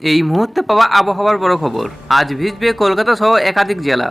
এই মুহূর্তে পাওয়া আবহাওয়ার বড় খবর। আজ ভিজবে কলকাতা সহ একাধিক জেলা।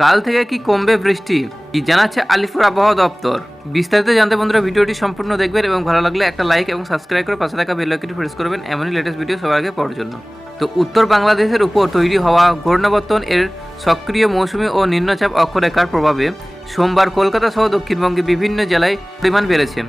কাল থেকে কি কমবে বৃষ্টি? কি জানাচ্ছে আলিপুর আবহাওয়া দপ্তর? বিস্তারিত জানতে বন্ধুরা ভিডিওটি সম্পূর্ণ দেখবেন এবং ভালো লাগলে একটা লাইক এবং সাবস্ক্রাইব করে পাশে থাকা বেল আইকনটি প্রেস করবেন এমনই লেটেস্ট ভিডিও সবার আগে পাওয়ার জন্য। তো উত্তর বাংলাদেশের উপর তৈরি হওয়া ঘূর্ণাবর্তন এর সক্রিয় মৌসুমি ও নিম্নচাপ অক্ষরেখার প্রভাবে সোমবার কলকাতা সহ দক্ষিণবঙ্গে বিভিন্ন জেলায় পরিমাণ বেড়েছে।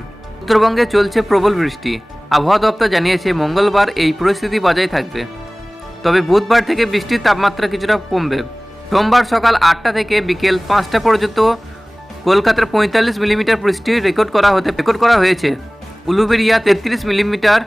উত্তরবঙ্গে চলছে প্রবল বৃষ্টি। আবহাওয়া দপ্তর জানিয়েছে, মঙ্গলবার এই পরিস্থিতি বজায় থাকবে। তবে বুধবার থেকে বৃষ্টির তাপমাত্রা কিছুটা কমবে। সোমবার সকাল আটটা থেকে বিকেল পাঁচটা পর্যন্ত কলকাতার পঁয়তাল্লিশ মিলিমিটার বৃষ্টি রেকর্ড করা হতে রেকর্ড করা হয়েছে। উলুবেরিয়া তেত্রিশ মিলিমিটার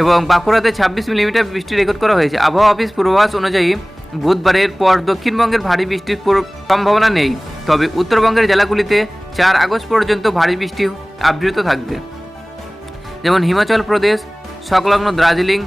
এবং বাঁকুড়াতে ছাব্বিশ মিলিমিটার বৃষ্টি রেকর্ড করা হয়েছে। আবহাওয়া অফিস পূর্বাভাস অনুযায়ী, বুধবারের পর দক্ষিণবঙ্গের ভারী বৃষ্টির সম্ভাবনা নেই। তবে উত্তরবঙ্গের জেলাগুলিতে চার আগস্ট পর্যন্ত ভারী বৃষ্টি আবৃত থাকবে। যেমন হিমাচল প্রদেশ, সংলগ্ন দার্জিলিং,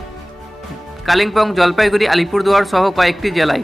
কালিম্পং, জলপাইগুড়ি, আলিপুরদুয়ার সহ কয়েকটি জেলায়।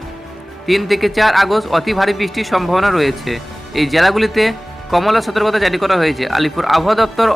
তিন থেকে চার আগস্ট অতি ভারী বৃষ্টির সম্ভাবনা রয়েছে। এই জেলাগুলিতে কমলা সতর্কতা জারি করা হয়েছে। আলিপুর আবহাওয়া দপ্তর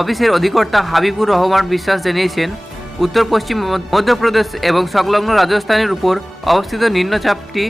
অফিসের অধিকর্তা হাবিবুর রহমান বিশ্বাস জানিয়েছেন উত্তর পশ্চিম মধ্যপ্রদেশ এবং সংলগ্ন রাজস্থানের উপর অবস্থিত নিম্নচাপটি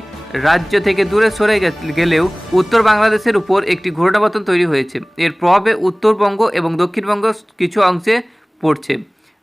রাজ্য থেকে দূরে সরে গেলেও উত্তর বাংলাদেশের উপর একটি ঘূর্ণাবর্তন তৈরি হয়েছে। এর প্রভাবে উত্তরবঙ্গ এবং দক্ষিণবঙ্গ কিছু অংশে পড়ছে।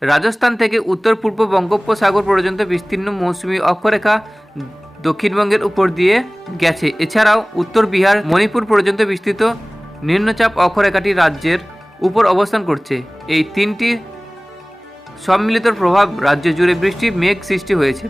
রাজস্থান থেকে উত্তর পূর্ব বঙ্গোপসাগর পর্যন্ত বিস্তীর্ণ মৌসুমি অক্ষরেখা দক্ষিণবঙ্গের উপর দিয়ে গেছে। এছাড়াও উত্তর বিহার, মণিপুর পর্যন্ত বিস্তৃত নিম্নচাপ অক্ষরেখাটি রাজ্যের উপর অবস্থান করছে। এই তিনটি সম্মিলিত প্রভাব রাজ্য জুড়ে বৃষ্টি, মেঘ সৃষ্টি হয়েছে।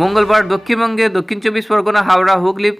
মঙ্গলবার দক্ষিণবঙ্গে দক্ষিণ চব্বিশ পরগনা, হাওড়া, হুগলি,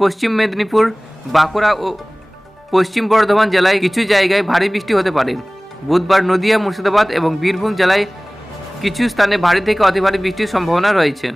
পশ্চিম মেদিনীপুর, বাঁকুড়া ও পশ্চিম বর্ধমান জেলায় কিছু জায়গায় ভারী বৃষ্টি হতে পারে। বুধবার নদিয়া, মুর্শিদাবাদ এবং বীরভূম জেলায় কিছু স্থানে ভারী থেকে অতি ভারী বৃষ্টির সম্ভাবনা রয়েছে।